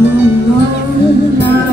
ngóng nào